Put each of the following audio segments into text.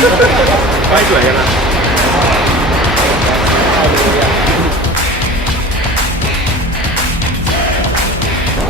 ป้ายสวยยังอะ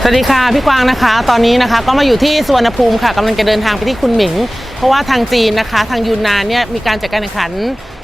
สวัสดีค่ะพี่กวางนะคะ ตอนนี้นะคะก็มาอยู่ที่สุวรรณภูมิค่ะกำลังจะเดินทางไปที่คุณหมิง เพราะว่าทางจีนนะคะ ทางยูนนานเนี่ยมีการจัดการแข่งขัน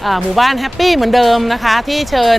เอ่อหมู่บ้านแฮปปี้เหมือนเดิมนะคะ ที่เชิญ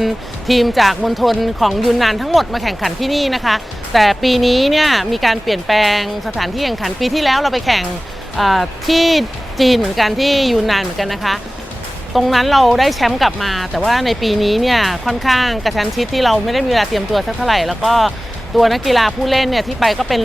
ทีมจากมณฑลของยูนนานทั้งหมดมาแข่งขันที่นี่นะคะ แต่ปีนี้เนี่ยมีการเปลี่ยนแปลงสถานที่แข่งขันปีที่แล้วเราไปแข่งเอ่อที่ จีนเหมือนกันที่ยูนนานเหมือนกันนะคะ ตรงนั้นเราได้แชมป์กลับมา แต่ว่าในปีนี้เนี่ยค่อนข้างกระชั้นชิดที่เราไม่ได้มีเวลาเตรียมตัวสักเท่าไหร่ แล้วก็ตัวนักกีฬาผู้เล่นเนี่ยที่ไปก็เป็น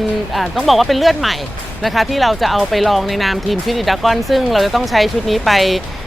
ต้องบอกว่าเป็นเลือดใหม่นะคะที่เราจะเอาไปลองในนามทีมชุดดิดากอน ซึ่งเราจะต้องใช้ชุดนี้ไป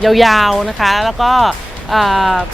ยาวๆนะคะ แล้วก็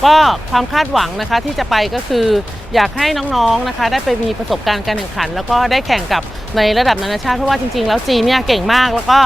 ก็ความคาดหวังนะคะที่จะไปก็คืออยากให้น้องๆนะคะได้ไปมีประสบการณ์การแข่งขัน แล้วก็ได้แข่งกับในระดับนานาชาติเพราะว่าจริงๆ แล้วจีนเนี่ยเก่งมากแล้วก็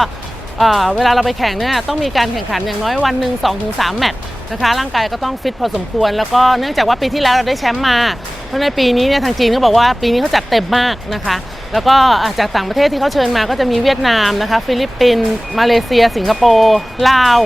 เเวลาเราไปแข่งเนี่ยต้องมีการแข่งขันอย่างน้อยวันหนึ่ง2-3ถึงแมตช์นะคะร่างกายก็ต้องฟิตพอสมควร แล้วก็เนื่องจากว่าปีที่แล้วเราได้แชมป์มา เพราะในปีนี้เนี่ยทางจีนก็บอกว่าปีนี้เขาจัดเต็มมากนะคะ แล้วก็จากต่างประเทศที่เขาเชิญมาก็จะมีเวียดนามนะคะ ฟิลิปปินส์มาเลเซีย สิงคโปร์ลาว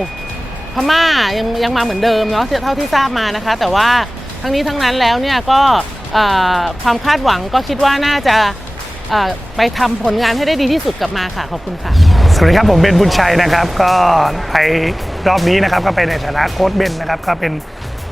พม่ายังยังมาเหมือนเดิมเนาะเท่าที่ทราบมานะคะ แต่ว่าทั้งนี้ทั้งนั้นแล้วเนี่ยก็ความคาดหวังก็คิดว่าน่าจะไปทำผลงานให้ได้ดีที่สุดกลับมาค่ะขอบคุณค่ะ สวัสดีครับ ผมเบนบุญชัยนะครับ ก็ไปรอบนี้นะครับก็ไปในฐานะโค้ชเบนนะครับก็เป็น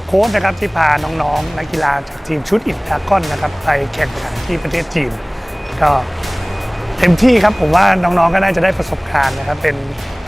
โค้ชนะครับที่พาน้องๆนักกีฬาจากทีมชุดอินดากอนนะครับไปแข่งขันที่ประเทศจีน ก็เต็มที่ครับผมว่าน้องๆก็น่าจะได้ประสบการณ์นะครับเป็น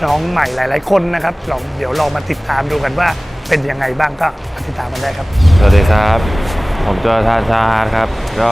น้องใหม่หลาย ๆ คนนะครับลองเดี๋ยวเรามาติดตามดูกันว่าเป็นยังไงบ้างก็ติดตามกันได้ครับ สวัสดีครับ ผมจอทาชาฮาร์ดครับ ก็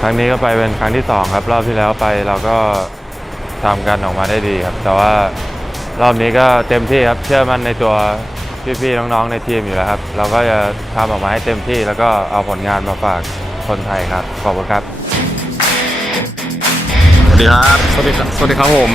ครั้งนี้ก็ไปเป็นครั้งที่สองครับ รอบที่แล้วไปเราก็ ทำกันออกมาได้ดีครับ แต่ว่ารอบนี้ก็เต็มที่ครับเชื่อมั่นในตัวพี่ๆน้องๆในทีมอยู่แล้วครับ เราก็จะทำออกมาให้เต็มที่แล้วก็เอาผลงานมาฝากคนไทยครับขอบคุณครับ สวัสดีครับ สวัสดีครับสวัสดีครับผม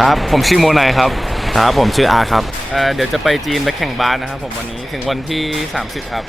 ครับ ผมชื่อโมนายครับครับผมชื่ออาร์ครับเอ่อเดี๋ยวจะไปจีนไปแข่งบาสนะครับผมวันนี้ถึงวันที่ 30 ครับ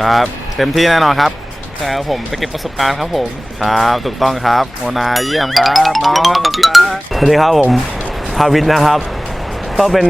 ครับ เต็มที่แน่นอนครับใช่ ครับผมไปเก็บประสบการณ์ครับผมครับถูกต้องครับโมนาเยี่ยมครับน้อเยี่ยมงมากครับพี่อาร์ตสวัสดีครับผมภาวิทย์นะครับ ก็เป็น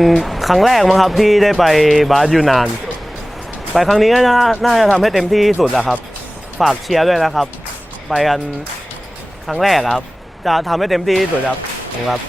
ครั้งแรกมั้งครับที่ได้ไปบาสยูนาน ไปครั้งนี้ก็น่าน่าจะทำให้เต็มที่ที่สุดอะครับ ฝากเชียร์ด้วยนะครับ ไปกันครั้งแรกครับ จะทำให้เต็มที่ที่สุดครับขอบคุณครับ